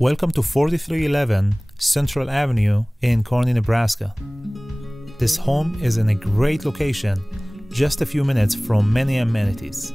Welcome to 4311 Central Avenue in Kearney, Nebraska. This home is in a great location, just a few minutes from many amenities.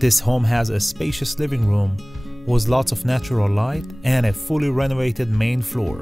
This home has a spacious living room with lots of natural light and a fully renovated main floor.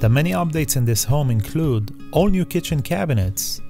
The many updates in this home include all new kitchen cabinets,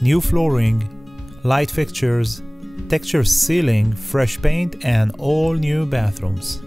new flooring, light fixtures, texture ceiling, fresh paint, and all new bathrooms.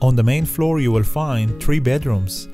On the main floor, you will find three bedrooms,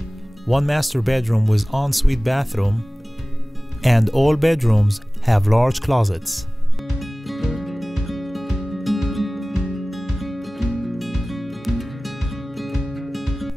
one master bedroom with ensuite bathroom, and all bedrooms have large closets.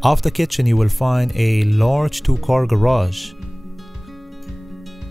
Off the kitchen, you will find a large two car garage.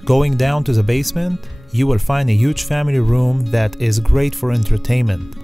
Going down to the basement, you will find a huge family room that is great for entertainment.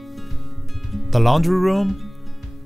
The laundry room,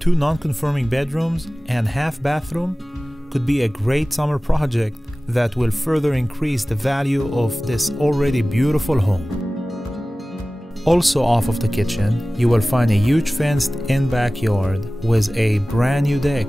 two non conforming bedrooms, and half bathroom could be a great summer project that will further increase the value of this already beautiful home. Also off of the kitchen, you will find a huge fenced in backyard with a brand new deck,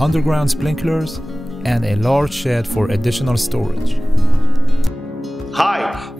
underground sprinklers, and a large shed for additional storage.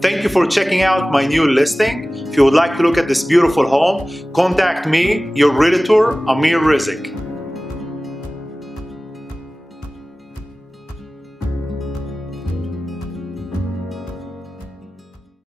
Thank you for checking out my new listing. If you would like to look at this beautiful home, contact me, your realtor, Amir Rizik.